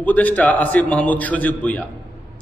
উপদেষ্টা আসিফ মাহমুদ সজীব ভুইয়া।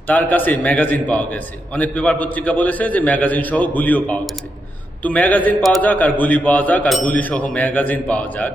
তার কাছে ম্যাগাজিন পাওয়া গেছে। অনেক পেপার পত্রিকা বলেছে যে ম্যাগাজিন সহ গুলিও পাওয়া গেছে। তো ম্যাগাজিন পাওয়া যাক আর গুলি পাওয়া যাক আর গুলি সহ ম্যাগাজিন পাওয়া যাক,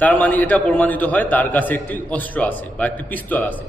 তার মানে এটা প্রমাণিত হয় তার কাছে একটি অস্ত্র আছে বা একটি পিস্তল আছে।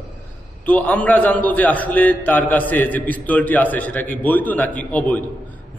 তো আমরা জানব যে আসলে তার কাছে যে পিস্তলটি আছে সেটা কি বৈধ নাকি অবৈধ?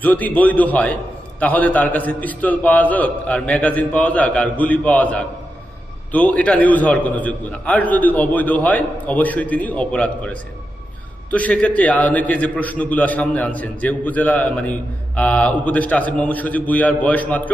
যদি বৈধ হয়, তাহলে তার কাছে পিস্তল পাওয়া যাক আর ম্যাগাজিন পাওয়া যাক আর গুলি পাওয়া যাক। তো এটা নিউজ হওয়ার কোনো যোগ্য না। আর যদি অবৈধ হয়, অবশ্যই তিনি অপরাধ করেছেন। তো সেক্ষেত্রে অনেকে যে প্রশ্নগুলো সামনে আনছেন, যে উপজেলা মানে উপদেষ্টা আসিফ মোহাম্মদ সজিব ভুইয়ার বয়স মাত্র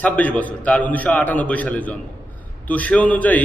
ছাব্বিশ বছর, তার উনিশশো আটানব্বই সালে জন্ম। তো সে অনুযায়ী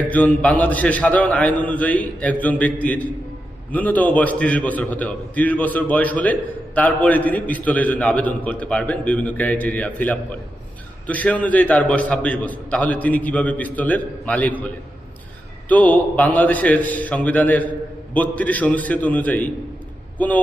একজন বাংলাদেশের সাধারণ আইন অনুযায়ী একজন ব্যক্তির ন্যূনতম বয়স তিরিশ বছর হতে হবে। তিরিশ বছর বয়স হলে তারপরে তিনি পিস্তলের জন্য আবেদন করতে পারবেন, বিভিন্ন ক্রাইটেরিয়া ফিল আপ করে। তো সে অনুযায়ী তার বয়স ছাব্বিশ বছর। তাহলে তিনি কীভাবে পিস্তলের মালিক হলেন? তো বাংলাদেশের সংবিধানের বত্রিশ অনুচ্ছেদ অনুযায়ী কোনো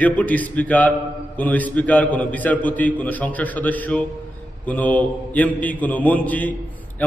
ডেপুটি স্পিকার, কোনো স্পিকার, কোনো বিচারপতি, কোনো সংসদ সদস্য, কোনো এমপি, কোনো মন্ত্রী,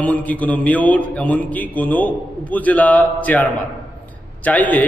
এমনকি কোনো মেয়র, এমনকি কোনো উপজেলা চেয়ারম্যান চাইলে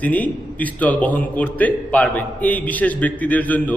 তিনি পিস্তল বহন করতে পারবেন। এই বিশেষ ব্যক্তিদের জন্য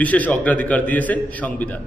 বিশেষ অগ্রাধিকার দিয়েছে সংবিধান।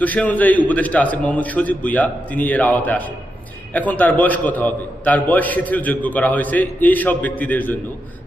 তো সে অনুযায়ী উপদেষ্টা আসিফ মোহাম্মদ সজীব ভুইয়া, তিনি এর আওতায় আসেন। এখন তার বয়স কত হবে? তার বয়স শিথিলযোগ্য করা হয়েছে এই সব ব্যক্তিদের জন্য,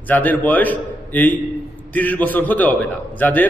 যাদের বয়স এই তিরিশ বছর হতে হবে না, যাদের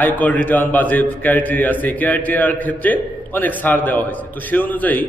আয়কর রিটার্ন বা যে ক্রাইটেরিয়া সেই ক্রাইটেরিয়ার ক্ষেত্রে অনেক ছাড় দেওয়া হয়েছে। তো সে অনুযায়ী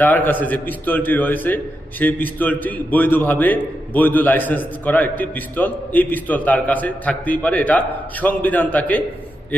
তার কাছে যে পিস্তলটি রয়েছে, সেই পিস্তলটি বৈধভাবে বৈধ লাইসেন্স করা একটি পিস্তল, এই পিস্তল তার কাছে থাকতেই পারে, এটা সংবিধান তাকে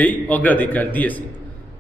এই অগ্রাধিকার দিয়েছে।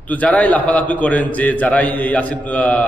তো যারাই লাফালাফি করেন যে যারাই এই আসিফ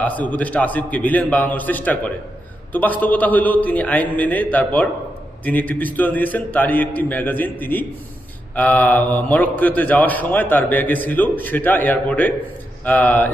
আসিফ উপদেষ্টা আসিফকে ভিলেন বানানোর চেষ্টা করেন তো বাস্তবতা হলো তিনি আইন মেনে তারপর তিনি একটি পিস্তল নিয়েছেন, তারই একটি ম্যাগাজিন তিনি মরক্কোতে যাওয়ার সময় তার ব্যাগে ছিল, সেটা এয়ারপোর্টে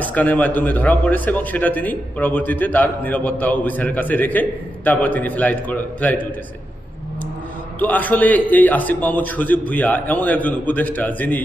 স্ক্যানের মাধ্যমে ধরা পড়েছে এবং সেটা তিনি পরবর্তীতে তার নিরাপত্তা অফিসারের কাছে রেখে তারপর তিনি ফ্লাইট করে, ফ্লাইট উঠেছে। তো আসলে এই আসিফ মাহমুদ সজীব ভুইয়া এমন একজন উপদেষ্টা যিনি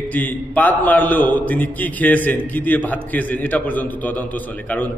একটি পাদ মারলেও তিনি কি খেয়েছেন, কি দিয়ে ভাত খেয়েছেন, এটা পর্যন্ত তদন্ত চলে। কারণ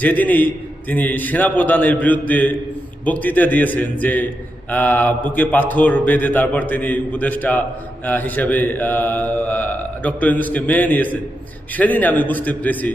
যেদিনই তিনি সেনাপ্রধানের বিরুদ্ধে বক্তৃতা দিয়েছেন যে বুকে পাথর বেঁধে তারপর তিনি উপদেষ্টা হিসাবে ডক্টর ইউনুসকে মেনে নিয়েছেন সেদিন আমি বুঝতে পেরেছি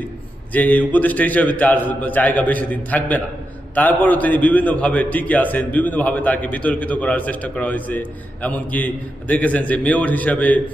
যে এই উপদেষ্টা হিসাবে তার জায়গা বেশি দিন থাকবে না। তারপরও তিনি বিভিন্নভাবে টিকে আছেন, বিভিন্নভাবে তাকে বিতর্কিত করার চেষ্টা করা হয়েছে। এমনকি দেখেছেন যে মেয়র হিসাবে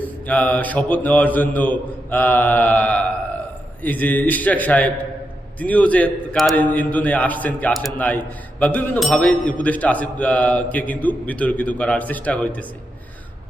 শপথ নেওয়ার জন্য এই যে ইশরাক সাহেব, তিনিও যে কার ইন- ইন্ধনে আসছেন কি আসেন নাই, বা বিভিন্নভাবে উপদেশটা কে কিন্তু বিতর্কিত করার চেষ্টা হইতেছে।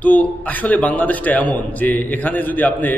তো আসলে বাংলাদেশটা এমন যে এখানে যদি আপনি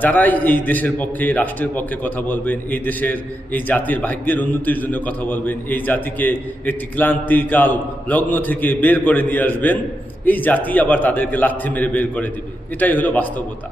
যারাই এই দেশের পক্ষে, রাষ্ট্রের পক্ষে কথা বলবেন, এই দেশের, এই জাতির ভাগ্যের উন্নতির জন্য কথা বলবেন, এই জাতিকে একটি ক্লান্তিকাল লগ্ন থেকে বের করে নিয়ে আসবেন, এই জাতি আবার তাদেরকে লাথি মেরে বের করে দেবে। এটাই হলো বাস্তবতা।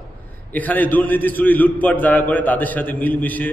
এখানে দুর্নীতি, চুরি, লুটপাট যারা করে তাদের সাথে মিলমিশে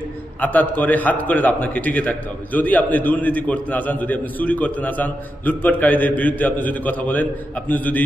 আতাত করে, হাত করে আপনাকে টিকে থাকতে হবে। যদি আপনি দুর্নীতি করতে না চান, যদি আপনি চুরি করতে না চান, লুটপাটকারীদের বিরুদ্ধে আপনি যদি কথা বলেন, আপনি যদি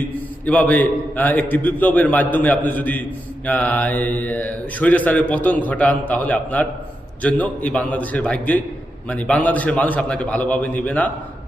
এভাবে একটি বিপ্লবের মাধ্যমে আপনি যদি স্বৈরাচারের পতন ঘটান, তাহলে আপনার জন্য এই বাংলাদেশের ভাগ্যে মানে বাংলাদেশের মানুষ আপনাকে ভালোভাবে নেবে না।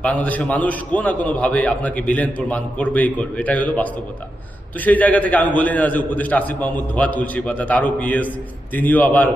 বাংলাদেশের মানুষ কোনো না কোনোভাবে আপনাকে বিলেন প্রমাণ করবেই করবে। এটাই হলো বাস্তবতা। তো সেই জায়গা থেকে আমি বলি না যে উপদেষ্টা আসিফ মাহমুদ ধোয়া তুলসী পাতা, তারও পিএস তিনিও আবার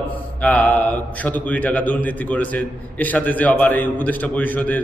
শত কোটি টাকা দুর্নীতি করেছেন। এর সাথে যে আবার এই উপদেষ্টা পরিষদের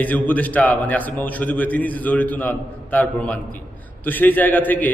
এই যে উপদেষ্টা মানে আসিফ মাহমুদ সজিবে তিনি যে জড়িত নন, তার প্রমাণ কি? তো সেই জায়গা থেকে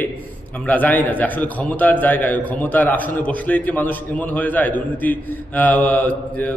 আমরা জানি না যে আসলে ক্ষমতার জায়গায়, ক্ষমতার আসনে বসলেই কি মানুষ এমন হয়ে যায়, দুর্নীতি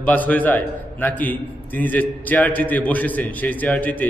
বাস হয়ে যায়? নাকি তিনি যে চেয়ারটিতে বসেছেন, সেই চেয়ারটিতে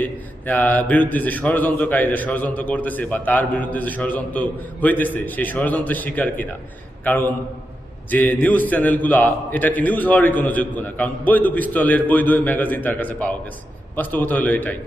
বিরুদ্ধে যে ষড়যন্ত্রকারীরা ষড়যন্ত্র করতেছে বা তার বিরুদ্ধে যে ষড়যন্ত্র হইতেছে, সেই ষড়যন্ত্রের শিকার কিনা? কারণ যে নিউজ চ্যানেলগুলো এটা কি নিউজ হওয়ারই কোনো যোগ্য না। কারণ বৈধ পিস্তলের বৈধ ম্যাগাজিন তার কাছে পাওয়া গেছে। বাস্তবতা হলো এটাই।